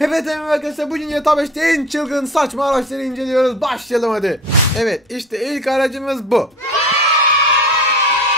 Evet evet arkadaşlar bugün GTA 5'te en çılgın saçma araçları inceliyoruz. Başlayalım hadi. Evet işte ilk aracımız bu.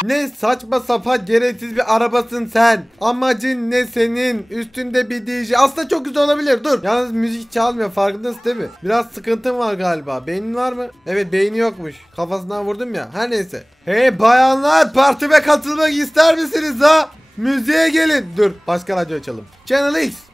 Ne saçma sapan gereksiz bir arabasın sen. Amacın ne senin? Üstünde bir DJ. Aslında çok güzel olabilir. Dur. Yalnız müzik çalmıyor. Farkındasın değil mi? Biraz sıkıntım var galiba. Beynin var mı? Evet beyni yokmuş. Kafasından vurdum ya. Her neyse. Hey bayanlar partime katılmak ister misiniz ha? Müziğe gelin. Dur. Başka radyo açalım. Channel X.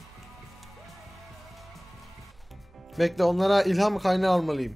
Bekle onlara ilham kaynağı almalıyım.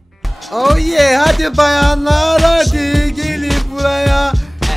Oh yeah hadi bayanlar hadi gelin buraya.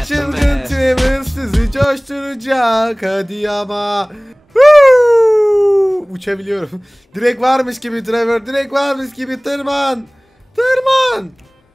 Çılgın sizi coşturacak hadi ama. Woo! Uçabiliyorum. Direkt varmış gibi Trevor direkt varmış gibi tırman. Tırman.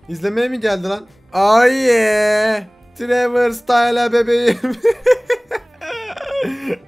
İzlemeye mi geldi lan? Oh yeah. Trevor style bebeğim.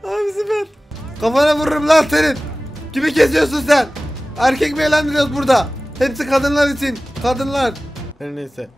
Abi süper. Kafana vururum lan senin. Kimi kesiyorsun sen? Erkek mi eğlendiriyoruz burada? Hepsi kadınlar için. Kadınlar. Her neyse.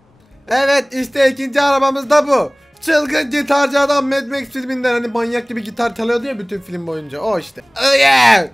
Evet işte ikinci arabamız da bu. Çılgın gitarcı adam Mad Max filminden hani manyak gibi gitar çalıyordu ya bütün film boyunca. O işte. Oh yeah.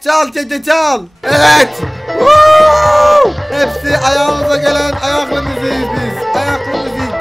Çal çeke çal. Evet. Woo! Hepsi ayağımıza gelen ayaklı müziğiz biz. Ayaklı müzik.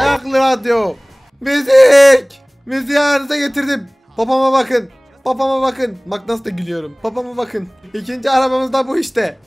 Ayaklı radyo. Müzik. Müziği ayağınıza getirdim. Babama bakın. Babama bakın. Bak nasıl da gülüyorum. Babama bakın. İkinci arabamız da bu işte.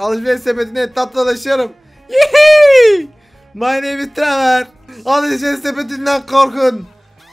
Alışveriş sepetine tatlılaşıyorum. Yehey! My name is Trevor. Alışveriş sepetinden korkun.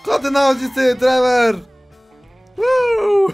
Kadın avcısı Trevor.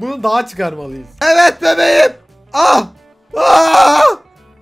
Bunu daha çıkarmalıyız. Evet bebeğim. Ah! Ah!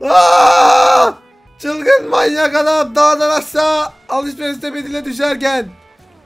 Ah! Çılgın manyak adam dağdan aşağı alışveriş sepetine düşerken.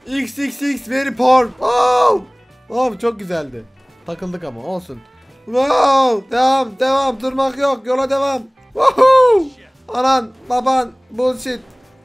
XXX very porn. Oh! Oh çok güzeldi. Takıldık ama olsun. Wow! Devam, devam. Durmak yok. Yola devam. Woohoo! Anan, baban, bullshit.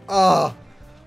Ah.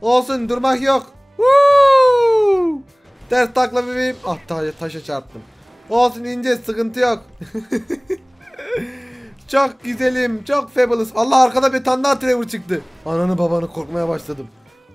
Olsun, durmak yok. Woo! Ters takla bebeğim. Ah ta taşa çarptım. Olsun ince, sıkıntı yok. çok güzelim, çok fabulous. Allah arkada bir tane daha Trevor çıktı. Ananı babanı korkmaya başladım.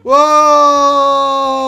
Wow!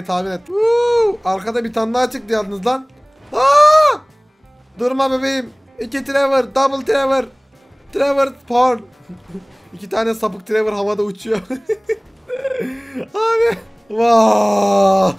Arabayı tamir et. Woo! Arkada bir tane daha çıktı yalnız lan. Aa! Durma bebeğim. İki Trevor, double Trevor. Trevor porn. İki tane sapık Trevor havada uçuyor. Abi. Wow.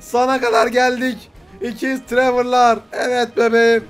Sana kadar geldik. İkiz Trevor'lar. Evet bebeğim.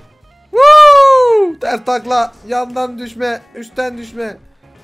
Woo! Ters takla. Yandan düşme. Üstten düşme.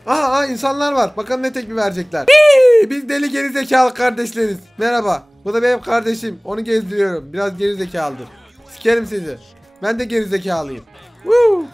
Aha, aha insanlar var. Bakalım ne tekbir verecekler. Hii! Biz deli geri zekalı kardeşleriz. Merhaba. Bu da benim kardeşim. Onu gezdiriyorum. Biraz geri zekalıdır. Sikerim sizi. Ben de geri zekalıyım. Woo!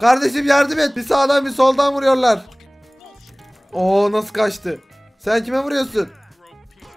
Kardeşim yardım et. Bir sağdan bir soldan vuruyorlar. Oo nasıl kaçtı? Sen kime vuruyorsun?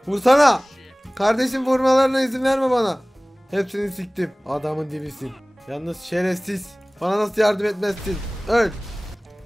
Vursana. Kardeşim vurmalarına izin verme bana. Hepsini siktim. Adamın dibisin. Yalnız şerefsiz. Bana nasıl yardım etmezsin? Öl.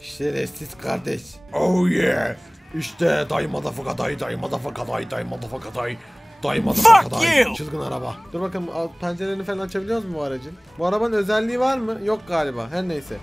Şerefsiz kardeş. Oh yeah. İşte day motherfucker day day motherfucker day day motherfucker day. Day motherfucker Fuck day. Çılgın araba. Dur bakalım al- pencerelerini falan açabiliyoruz mu bu aracın? Bu arabanın özelliği var mı? Yok galiba. Her neyse.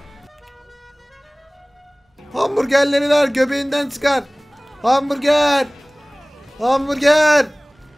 Hamburgerleri ver göbeğinden çıkar. Hamburger. Hamburger.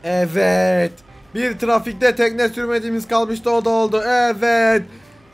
Evet. Bir trafikte tekne sürmediğimiz kalmıştı o da oldu. Evet.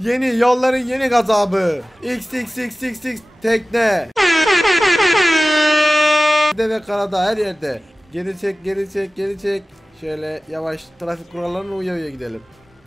Yeni yolların yeni gazabı. XXXXX tekne. De ve karada her yerde. Geri çek, geri çek, geri çek. Şöyle yavaş trafik kurallarına uya uya gidelim.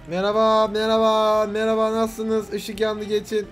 Merhaba, merhaba, merhaba nasılsınız? Işık yandı geçin.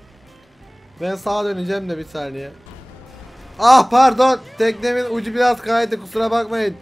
Ben sağa döneceğim de bir saniye. Ah pardon, teknemin ucu biraz kaydı kusura bakmayın.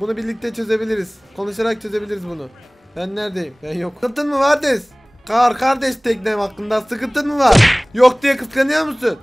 Bunu birlikte çözebiliriz. Konuşarak çözebiliriz bunu. Ben neredeyim? Ben yok. Sıkıntın mı var des? Kar kardeş teknem hakkında sıkıntın mı var? Yok diye kıskanıyor musun?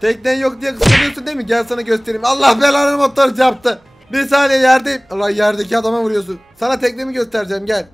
Teknen yok diye kıskanıyorsun değil mi? Gel sana göstereyim. Allah belanı motor çarptı. Bir saniye yerdeyim. Allah yerdeki adama vuruyorsun. Sana teknemi göstereceğim gel.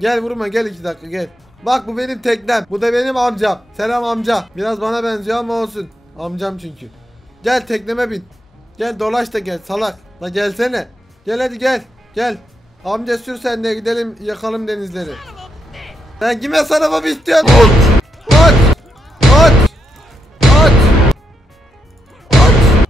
Gel vurma gel iki dakika gel. Bak bu benim teknem. Bu da benim amcam. Selam amca. Biraz bana benziyor ama olsun. Amcam çünkü. Gel tekneme bin. Gel dolaş da gel salak. La gelsene. Gel hadi gel. Gel. Amca sür sen de gidelim yakalım denizleri. Ben kime sarıma istiyorsun? Aç. Aç. Aç. Aç.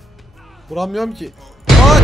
Vuramıyorum ki. Aç.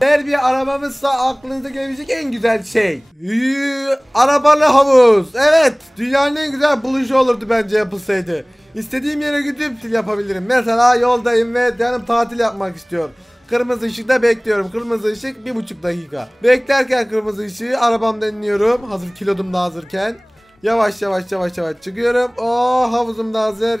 Her bir arabamızsa aklınıza gelebilecek en güzel şey. Yuu, Arabalı havuz. Evet. Dünyanın en güzel buluşu olurdu bence yapılsaydı. İstediğim yere gidip yapabilirim. Mesela yoldayım ve canım tatil yapmak istiyor. Kırmızı ışıkta bekliyorum. Kırmızı ışık bir buçuk dakika. Beklerken kırmızı ışığı arabamdan iniyorum. Hazır kilodum da hazırken. Yavaş yavaş yavaş yavaş çıkıyorum. Oh havuzum da hazır.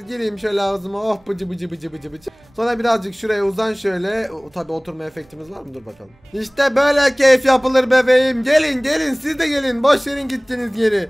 Gireyim şöyle havuzuma. Oh bıcı bıcı bıcı bıcı bıcı. Sonra birazcık şuraya uzan şöyle. O, tabii oturma efektimiz var mı? Dur bakalım. İşte böyle keyif yapılır bebeğim. Gelin gelin siz de gelin. Boş verin gittiniz yeri.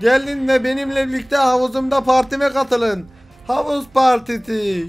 Gelin ve benimle birlikte havuzumda partime katılın. Havuz partisi.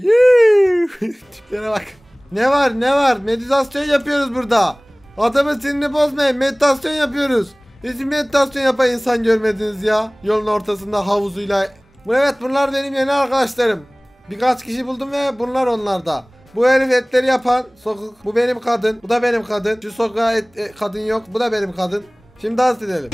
Tiplere bak. Ne var ne var? Meditasyon yapıyoruz burada. Adamın sinirini bozmayın. Meditasyon yapıyoruz. Hiç meditasyon yapan insan görmediniz ya. Yolun ortasında havuzuyla. Bu evet bunlar benim yeni arkadaşlarım. Birkaç kişi buldum ve bunlar onlarda. Bu herif etleri yapan sokak. Bu benim kadın. Bu da benim kadın. Şu sokağa et, e, kadın yok. Bu da benim kadın. Şimdi dans edelim.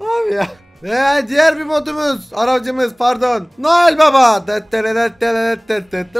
Abi ya. Ve diğer bir modumuz, aracımız pardon. Noel Baba.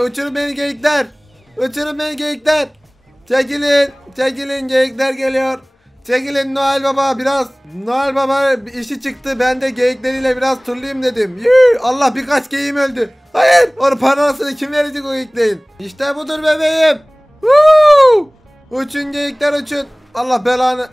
Uçurun beni geyikler. Uçurun beni geyikler. Çekilin. Çekilin geyikler geliyor. Çekilin Noel Baba biraz. Noel Baba işi çıktı. Ben de geyikleriyle biraz turlayayım dedim. Yuu, Allah birkaç geyiğim öldü. Hayır. Onun parasını kim verecek o geyiklerin? İşte budur bebeğim. Woo! Uçun geyikler uçun. Allah belanı.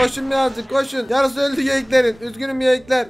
Koşun birazcık koşun. Yarısı öldü geyiklerin. Üzgünüm geyikler.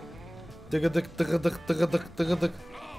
Tıkıdık tıkıdık tıkıdık tıkıdık.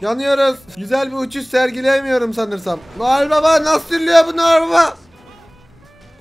Yanıyoruz. Güzel bir uçuş sergileyemiyorum sanırsam. Noel Baba nasıl sürülüyor bu Noel Baba?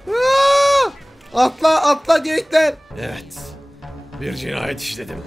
Aa! Atla atla geyikler. Evet. Bir cinayet işledim.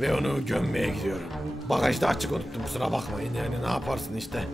Ve onu gömmeye gidiyorum. Bagajda açık unuttum kusura bakmayın yani ne yaparsın işte.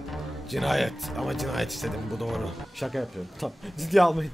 Cinayet ama cinayet işledim bu doğru. Şaka yapıyorum. Tamam. Ciddiye almayın.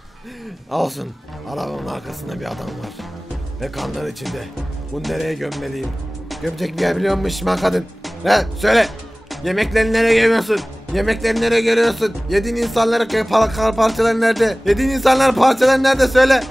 Olsun. Arabamın arkasında bir adam var. Ve kanlar içinde. Bunu nereye gömmeliyim? Gömecek bir yer biliyor musun kadın? He söyle. Yemeklerini nereye gömüyorsun? Yemeklerini nereye görüyorsun? Yediğin insanları par par parçaları nerede? Yediğin insanların parçaları nerede söyle.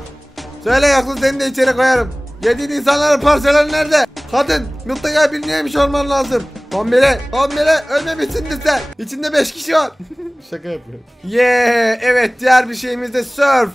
Söyle yoksa seni de içeri koyarım. Yediğin insanların parçaları nerede? Kadın mutlaka birini yemiş olman lazım. Tombele, tombele ölmemişsin sen. İçinde 5 kişi var. Şaka yapıyorum. Yeah, evet diğer bir şeyimiz de surf.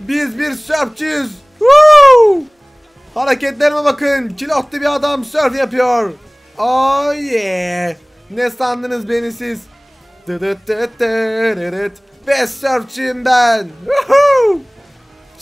Biz bir surfçıyız. Woo! Hareketlerime bakın. Kilotlu bir adam surf yapıyor. Oh yeah. Ne sandınız beni siz? Ve surfçıyım ben. Woohoo!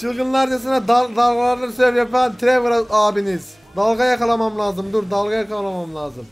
Çılgınlarcasına dal dalgalarla surf yapan Trevor abiniz. Dalga yakalamam lazım. Dur dalga yakalamam lazım.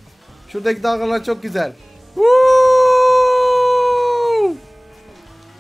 Şuradaki dalgalar çok güzel. Woo!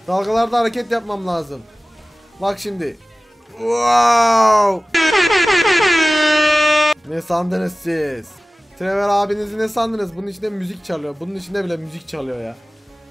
Dalgalarda hareket yapmam lazım. Bak şimdi. Wow! Ne sandınız siz? Trevor abinizi ne sandınız? Bunun içinde müzik çalıyor. Bunun içinde bile müzik çalıyor ya.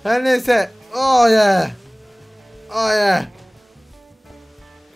Her neyse. Oh yeah. Oh yeah.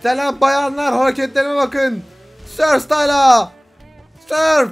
Selam bayanlar hareketlerime bakın. Surf style'a. Surf.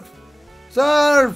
Surf.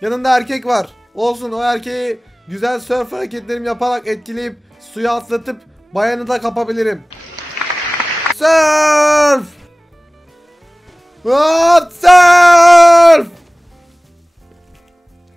Yanında erkek var. Olsun o erkeği güzel surf hareketlerimi yaparak etkileyip suya atlatıp bayanı da kapabilirim. Surf! What surf!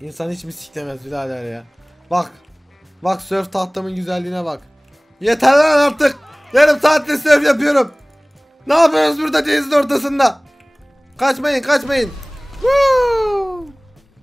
İnsan hiç mi siklemez birader ya. Bak. Bak surf tahtamın güzelliğine bak. Yeter lan artık. Yarım saatte surf yapıyorum. Ne yapıyoruz burada denizin ortasında? Kaçmayın kaçmayın.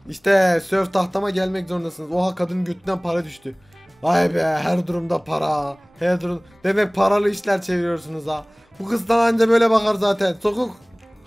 İşte surf tahtama gelmek zorundasınız. Oha kadının götünden para düştü. Vay be her durumda para. Her durum. Demek paralı işler çeviriyorsunuz ha. Bu kızdan anca böyle bakar zaten. Sokuk.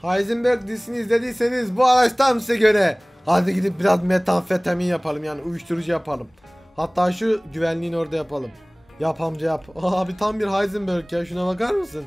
Heisenberg dizisini izlediyseniz bu araç tam size göre. Hadi gidip biraz metamfetamin yapalım yani uyuşturucu yapalım. Hatta şu güvenliğini orada yapalım. Yap amca yap. Abi tam bir Heisenberg ya şuna bakar mısın?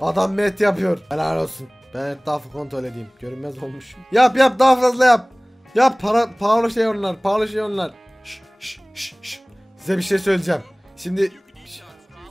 Adam met yapıyor. Helal olsun. Ben etrafı kontrol edeyim. Görünmez olmuş. Yap yap daha fazla yap. Yap para pahalı şey onlar. Pahalı şey onlar. Şş, şş, şş. Size bir şey söyleyeceğim. Şimdi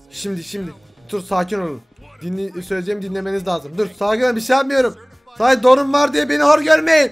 şimdi şimdi dur sakin olun. Dinle, söyleyeceğimi dinlemeniz lazım. Dur sakin olun bir şey yapmıyorum. Sadece donum var diye beni hor görmeyin.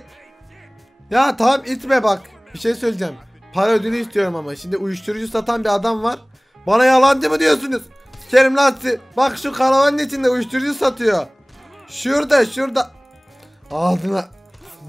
Ya tamam itme bak. Bir şey söyleyeceğim. Para ödülü istiyorum ama. Şimdi uyuşturucu satan bir adam var. Bana yalancı mı diyorsunuz? Sikerim lan sizi. Bak şu karavanın içinde uyuşturucu satıyor. Şurada şurada. Ağzına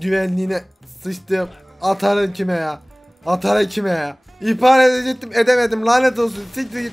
güvenliğine sıçtım. Atarım kime ya? Atarım kime ya? İhbar edecektim edemedim lanet olsun siktir git.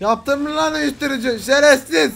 Yaptın mı lan uyuşturucu şerefsiz.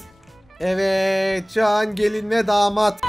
Evet şu an gelin ve damat.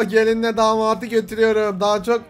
Oo gelinle damatı götürüyorum. Daha çok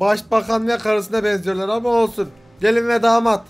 başbakan ve karısına benziyorlar ama olsun. Gelin ve damat.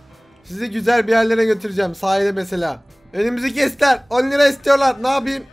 Sizi güzel bir yerlere götüreceğim. Sahile mesela. Önümüzü kestiler. 10 lira istiyorlar. Ne yapayım?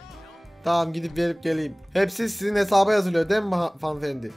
Tamam gidip verip geleyim. Hepsi sizin hesaba yazılıyor değil mi ha- hanımefendi?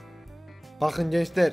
Bakın gençler.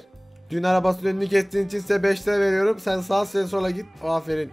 Dün arabasının önünü kestiğin için size 5 lira veriyorum. Sen sağa sen sola git. Aferin.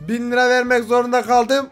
1000 lira vermek zorunda kaldım.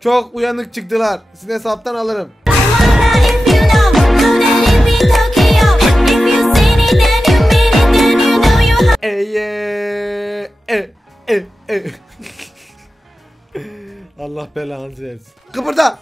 Çok uyanık çıktılar. Sizin hesaptan alırım. Allah belanı versin. Kıpırda.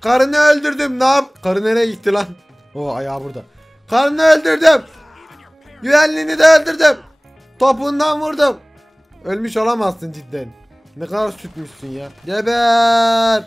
Karını öldürdüm. Ne yap? Karı nereye gitti lan? O ayağı burada. Karını öldürdüm. Güvenliğini de öldürdüm. Topuğundan vurdum. Ölmüş olamazsın cidden. Ne kadar sütmüşsün ya. Geber.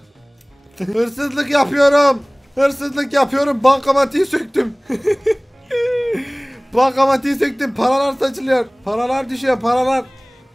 Hırsızlık yapıyorum. Hırsızlık yapıyorum. Bankamatiği söktüm. Bankamatiği söktüm. Paralar saçılıyor. Paralar düşüyor. Paralar.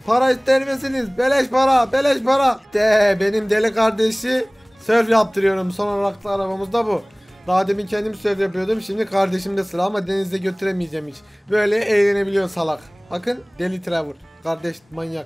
Para ister misiniz? Beleş para. Beleş para. De benim deli kardeşi surf yaptırıyorum. Son olarak da arabamız da bu. Daha demin kendim surf yapıyordum. Şimdi kardeşim de sıra ama denizde götüremeyeceğim hiç. Böyle eğlenebiliyor salak. Bakın deli Trevor. Kardeş manyak.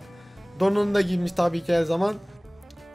Donunu da giymiş tabii ki her zaman.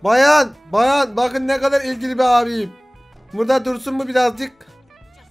Bayan, bayan bakın ne kadar ilgili bir abiyim. Burada dursun mu birazcık?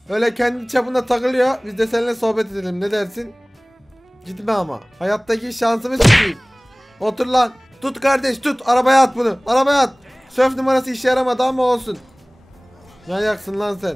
Öyle kendi çapında takılıyor. Biz de seninle sohbet edelim. Ne dersin? Gitme ama. Hayattaki şansımı sikeyim. Otur lan. Tut kardeş tut. Arabaya at bunu. Arabaya at. Sörf numarası işe yaramadı ama olsun. Manyaksın lan sen.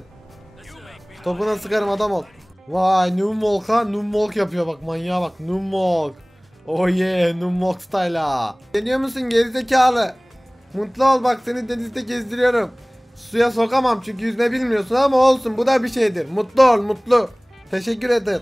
Topuna sıkarım adam ol. Vay Numwalk ha. Numwalk yapıyor bak manyağa bak. Numwalk. Oh yeah Numwalk style'a. Deniyor musun gerizekalı? Mutlu ol bak seni denizde gezdiriyorum. Suya sokamam çünkü yüzme bilmiyorsun ama olsun bu da bir şeydir. Mutlu ol mutlu. Teşekkür ederim.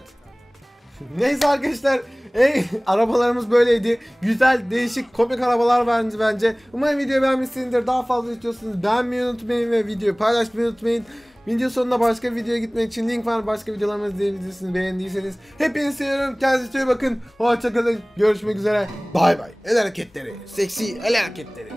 Neyse arkadaşlar. Ey, arabalarımız böyleydi. Güzel, değişik, komik arabalar bence bence. Umarım videoyu beğenmişsinizdir. Daha fazla istiyorsanız beğenmeyi unutmayın ve videoyu paylaşmayı unutmayın. Video sonunda başka videoya gitmek için link var. Başka videolarımızı izleyebilirsiniz beğendiyseniz. Hepinizi seviyorum. Kendinize iyi bakın. Hoşçakalın. Görüşmek üzere. Bay bay. El hareketleri. Seksi el hareketleri.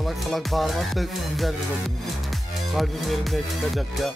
Salak salak bağırmak da güzel bir bölüm. Kalbim yerinde çıkacak ya.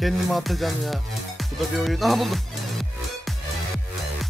Kendimi atacağım ya. Bu da bir oyun. Aha buldum.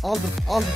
Aldım aldım.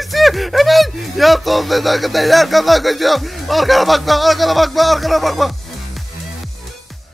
İşte hemen. Ya sol ses arkada arkadan. Arkana bakma arkana bakma arkana bakma.